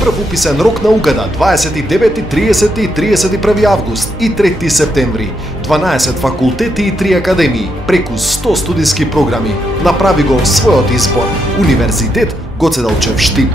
првуписен рок на угада 29, 30 и 31 август и 3 септември. 12 факултети и 3 академии, преку 100 студиски програми. Направи го својот избор. Универзитет Гоце Делчев Штип.